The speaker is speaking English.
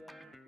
yeah.